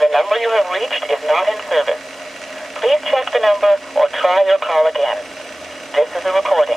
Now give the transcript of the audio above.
The number you have reached is not in service. Please check the number or try your call again. This is a recording.